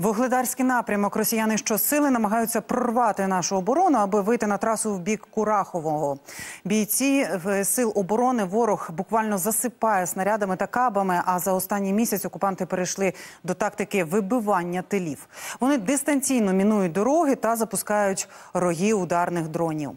Вугледарський напрямок росіяни щосили намагаються прорвати нашу оборону, аби вийти на трасу в бік Курахового. Бійці сил оборони ворог буквально засипає снарядами та кабами. А за останній місяць окупанти перейшли до тактики вибивання тилів. Вони дистанційно мінують дороги та запускають роги ударних дронів.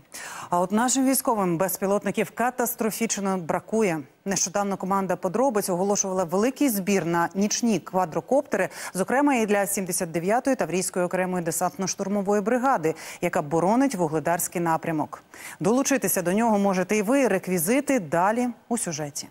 А от нашим військовим безпілотників катастрофічно бракує. Нещодавно команда подробиць оголошувала великий збір на нічні квадрокоптери, зокрема і для 79-ї Таврійської окремої десантно-штурмової бригади, яка боронить вугледарський напрямок. Долучитися до нього можете і ви. Реквізити далі у сюжеті.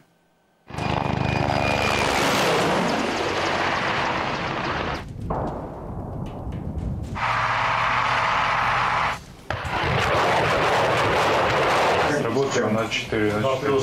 Работаем на 4 на 4.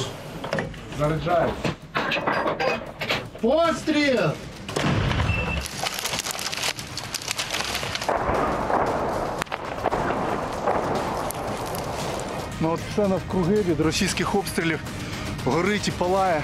Заряжаем. Постріл! Ну от все навкруги від російських обстрілів горить і палає.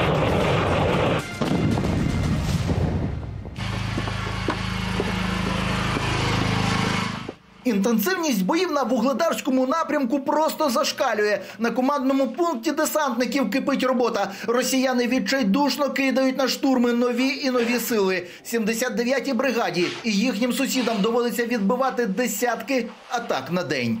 Інтенсивність боїв на вугледарському напрямку просто зашкалює. На командному пункті десантників кипить робота. Росіяни відчайдушно кидають на штурми нові і нові сили. 79-й бригаді і їхнім сусідам доводиться відбивати десятки атак на день.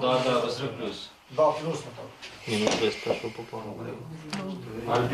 Да, да, розроблюсь.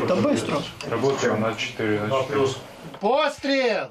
Та бистро. Работаем на 4 на 4. Постріл!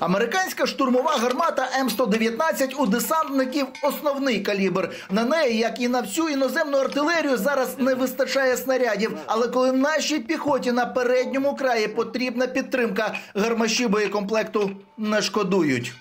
Американська штурмова гармата М119 у десантників основний калібр. На неї, як і на всю іноземну артилерію, зараз не вистачає снарядів. Але коли нашій піхоті на передньому краї потрібна підтримка, гармаші боєкомплекту не шкодують.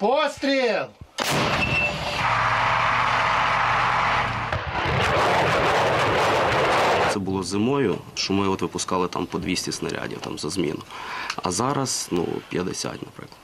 Постріл! Це було зимою, що ми от випускали там по 200 снарядів там за зміну. А зараз ну 50, наприклад.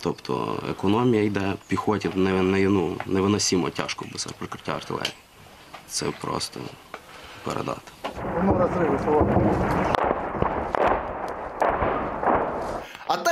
Тобто економія йде, піхоті не, не, ну, невиносимо тяжко без прикриття артилерії. Це просто передати. Воно розриви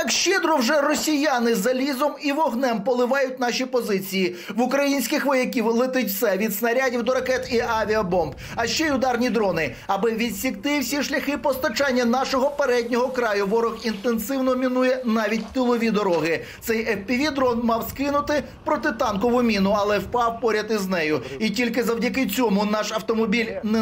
так щедро вже росіяни залізом і вогнем поливають наші позиції. В українських вояків летить все від снарядів до ракет і авіабомб, а ще й ударні дрони. Аби відсікти всі шляхи постачання нашого переднього краю. Ворог інтенсивно мінує навіть тилові дороги. Цей fpv дрон мав скинути протитанкову міну, але впав поряд із нею. І тільки завдяки цьому наш автомобіль не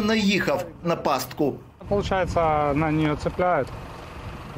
наїхав на пастку. Получается, на нее цепляют.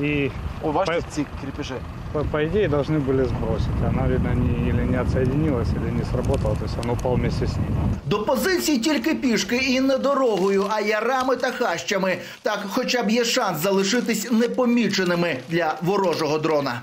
И Уважте ці кріпежі. по, по идее должны были сбросить. Она, видно, не, или не отсоединилась, или не сработала. То есть он упал вместе с ним. До позицій тільки пішки і не дорогою, а ярами та хащами. Так хоча б є шанс залишитись непоміченими для ворожого дрона.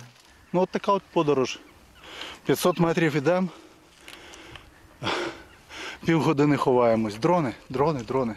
Ну от така от подорож. 500 метрів ідемо. Півгодини ховаємось. Дрони, дрони, дрони.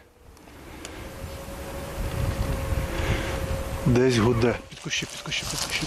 Десь гуде. Підкущи, підкущи, підкущи.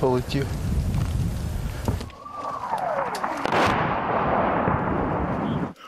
Полетів.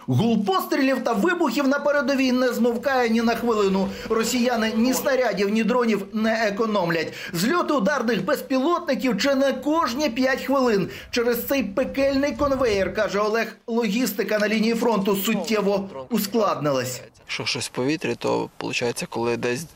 Гул пострілів та вибухів на передовій не змовкає ні на хвилину. Росіяни ні снарядів, ні дронів не економлять. Зльоти ударних безпілотників чи не кожні 5 хвилин. Через цей пекельний конвеєр, каже Олег, логістика на лінії фронту суттєво ускладнилась. Якщо щось в повітрі, то виходить, коли десь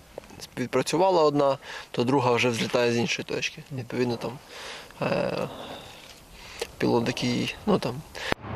відпрацювала одна, то друга вже взлітає з іншої точки. Відповідно, там е, пілот, який, ну там,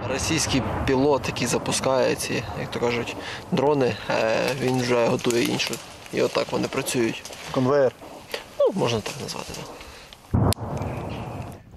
російський пілот, який запускає ці, як то кажуть, дрони, е, він вже готує іншу. І отак вони працюють. Конвейер. Ну, можна так назвати. Так.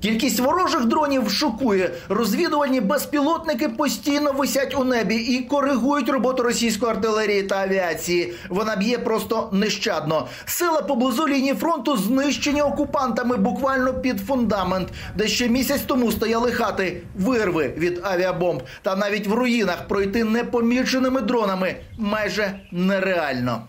Кількість ворожих дронів шокує. Розвідувальні безпілотники постійно висять у небі і коригують роботу російської артилерії та авіації. Вона б'є просто нещадно. Сила поблизу лінії фронту знищені окупантами буквально під фундамент, де ще місяць тому стояли хати, вирви від авіабомб. Та навіть в руїнах пройти непоміченими дронами майже нереально.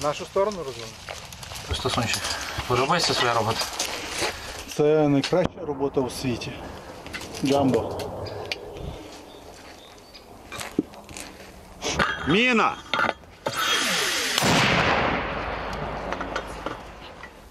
В нашу сторону розумію. Стосунчик. Подобається своя робота? Це найкраща робота у світі. Джамбо. Міна!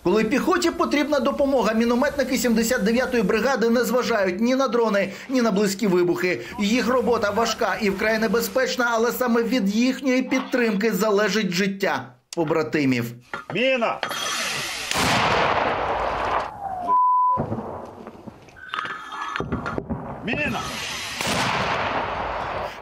Коли піхоті потрібна допомога, мінометники 79-ї бригади не зважають ні на дрони, ні на близькі вибухи. Їх робота важка і вкрай небезпечна, але саме від їхньої підтримки залежить життя побратимів. Міна! Міна!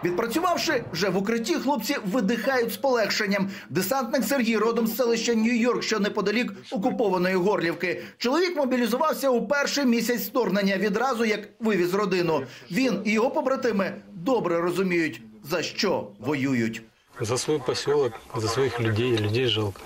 Відпрацювавши вже в укритті, хлопці видихають з полегшенням. Десантник Сергій родом з селища Нью-Йорк, що неподалік окупованої Горлівки. Чоловік мобілізувався у перший місяць вторгнення, відразу як вивіз родину. Він і його побратими добре розуміють, за що воюють. За свой поселок, за своих людей, людей жалко.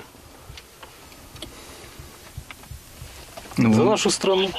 За нашу страну.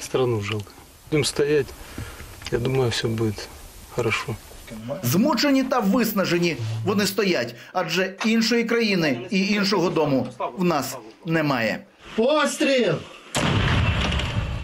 Страну жалко. Будем стоять. Я думаю, все будет хорошо. Змучені та виснажені вони стоять, адже іншої країни і іншого дому в нас немає. Постріл!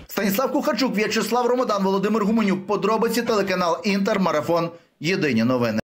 Станіслав Кухачук, В'ячеслав Ромадан, Володимир Гуменюк. Подробиці телеканал Інтер. Марафон. Єдині новини.